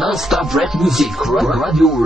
Non-stop rap music, ra-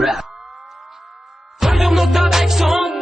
rap.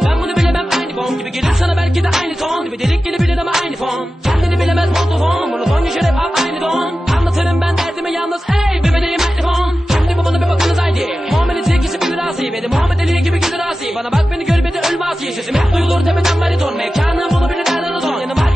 Ben bunu bilemem aynı fon Gibi gelir sana belki de aynı ton Gibi. Delik gelebilir ama aynı fon Kendini bilemez montofon Monofon geçer hep al aynı don. Anlatırım ben derdimi yalnız Ey bebeğim mikrofon Şimdi bu bana bir bakınız haydi. Muhammed'in sevgisi bilir asi Ve de Muhammed Ali gibi gelir asi. Bana bak beni gör bir de ölme asi Sesim hep duyulur tepeden bariton Mekanım bunu bilir nereden ton Yanıma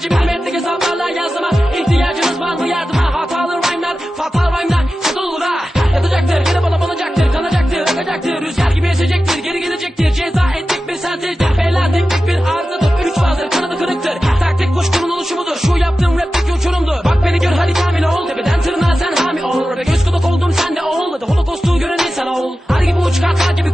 kilometrelerce milimetre hesaplarla yazdıma İhtiyacınız var mı? Yardıma hatalı rhyme'lar fatal rhyme'lar. Satın olur ha. Yatacaktır gene bana banacaktır kanacaktır akacaktır. Rüzgar gibi esecektir geri gelecektir. Ceza ettik bir sentezdir. Bela teknik bir arızadır üç fazdır kanadı kırıktır. Taktik kuşkunun oluşumudur. Şu yaptığım rapteki uçurumdur. Bak beni gör hadi kamil ol. Tepeden tırnağa sen hami ol. Rap'e göz kulak oldum sen de ol. Hadi holokostu gören insan ol. Her gibi uç kalkar gibi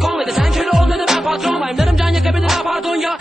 Hadi sen köle ol ne de ben patron Rhyme'larım can yakabilir ha pardon ya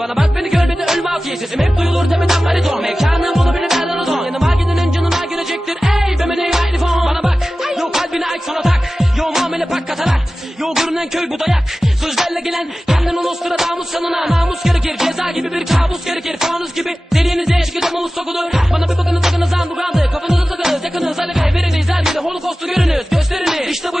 Bana bak beni gör de ölme asi Sesim hep duyulur tepeden bariton Mekanım bilir nereden o ton Yanıma gidenin canına girecektir. Ey be name mikrofon Bana bak. Yo kalbine ait sonra tak Yo muamele pak katarakt Yo görünen köy bu dayak. Sözlerle gelen kendin o Nostradamus sanına. Namus gerekir ceza gibi bir kabus gerekir. Fanus gibi deliğinize çıkacağım omuz sokulur Bana bir bakınız sakınız underground'ı Kafanızı takınız yakınız. Ali Bey veriniz her yerde holokaustu görünüz. Gösteriniz. İşte bu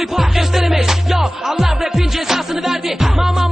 hip gösterimiz. Yo Allah rapin cezasını verdi. Mama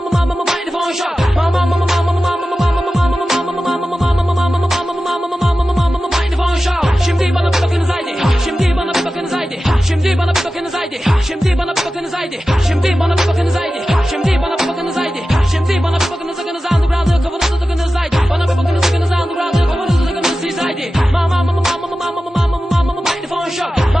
Şimdi bana bir bakınız haydi Şimdi bana bir bakınız haydi Şimdi bana bir bakınız haydi Şimdi bana bir bakınız haydi Şimdi bana bir bakınız sakınız underground'ı kafanızı takınız haydi Bana bir bakınız sakınız underground'ı kafanızı takınız siz haydi Mama mama mama mama mama mama mama mama mikrofon shot Mama mama mama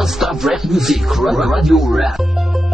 non-stop rap music, radio rap.